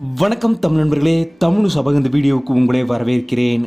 வணக்கம் தமிழ் நண்பர்களே தமிழ் சபக இந்த வீடியோவுக்கு உங்களை வரவேற்கிறேன்.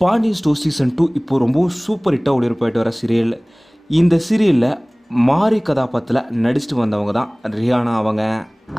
பாண்டியன் ஸ்டோர் சீசன் டூ இப்போ ரொம்ப சூப்பர் ஹிட்டாக ஒளிபரப்பாயிட்டு வர சீரியல் இந்த சீரியலில் மாரி கதாபாத்திரத்தில் நடிச்சிட்டு வந்தவங்க தான் ரியானா அவங்க.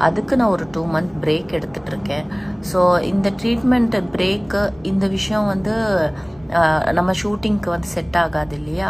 அதுக்கு நான் ஒரு டூ மந்த் பிரேக் எடுத்துட்டு இருக்கேன் ஸோ இந்த ட்ரீட்மெண்ட் பிரேக்கு இந்த விஷயம் வந்து நம்ம ஷூட்டிங்க்கு வந்து செட் ஆகாது இல்லையா?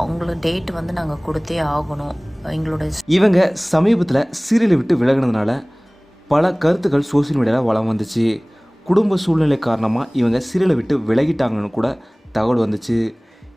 அவங்களுக்கு டேட் வந்து நாங்கள் கொடுத்தே ஆகணும். எங்களோட இவங்க சமீபத்தில் சீரியலை விட்டு விலகினதுனால பல கருத்துக்கள் சோசியல் மீடியாவில் வளம் வந்துச்சு. குடும்ப சூழ்நிலை காரணமாக இவங்க சீரியலை விட்டு விலகிட்டாங்கன்னு கூட தகவல் வந்துச்சு.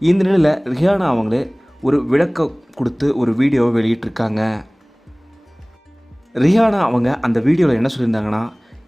இந்த நிலையில் ரியானா அவங்களே ஒரு விளக்கம் கொடுத்து ஒரு வீடியோவை வெளியிட்டிருக்காங்க. ரியானா அவங்க அந்த வீடியோவில் என்ன சொல்லியிருந்தாங்கன்னா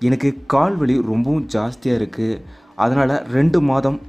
எனக்கு கால் வலி ரொம்பவும் ஜாஸ்தியாக இருக்குது அதனால் ரெண்டு மாதம்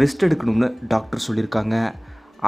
ரெஸ்ட் எடுக்கணும்னு டாக்டர் சொல்லியிருக்காங்க.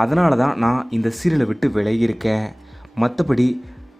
அதனால தான் நான் இந்த சீரியலை விட்டு விலகியிருக்கேன் மற்றபடி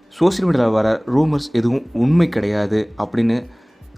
சோசியல் மீடியாவில் வர ரூமர்ஸ் எதுவும் உண்மை கிடையாது அப்படின்னு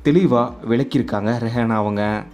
தெளிவாக விளக்கியிருக்காங்க ரெஹானா அவங்க.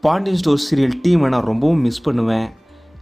பாண்டியன் ஸ்டோர் சீரியல் டீமை நான் ரொம்பவும் மிஸ் பண்ணுவேன்.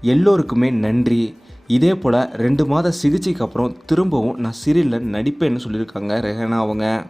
எல்லோருக்குமே நன்றி. இதே போல் ரெண்டு மாத சிகிச்சைக்கு அப்புறம் திரும்பவும் நான் சீரியலில் நடிப்பேன்னு சொல்லியிருக்காங்க ரெஹனா அவங்க.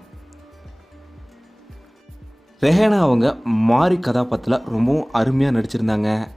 ரெஹனா அவங்க மாரி கதாபாத்திரத்தில் ரொம்பவும் அருமையாக நடிச்சிருந்தாங்க.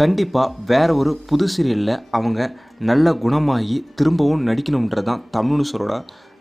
கண்டிப்பாக வேற ஒரு புது சீரியலில் அவங்க நல்ல குணமாகி திரும்பவும் நடிக்கணுன்றது தான் தமிழ் சரோட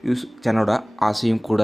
யூஸ் சேனலோட ஆசையும் கூட.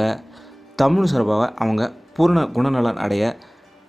தமிழ் சார்பாக அவங்க பூரண குணநலன் அடைய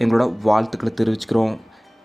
எங்களோட வாழ்த்துக்களை தெரிவிச்சுக்கிறோம்.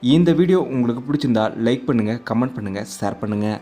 இந்த வீடியோ உங்களுக்கு பிடிச்சிருந்தா லைக் பண்ணுங்கள் கமெண்ட் பண்ணுங்கள் ஷேர் பண்ணுங்கள்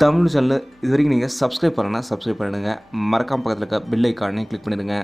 தமிழ் சேனல் இது வரைக்கும் நீங்கள் சப்ஸ்கிரைப் பண்ணலன்னா சப்ஸ்கிரைப் பண்ணுங்கள் மறக்காம பக்கத்தில் இருக்க பெல் ஐக்கானே கிளிக் பண்ணிடுங்க.